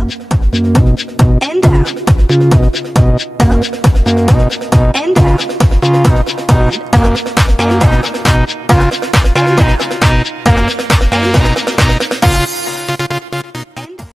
and down, up and down, up and down.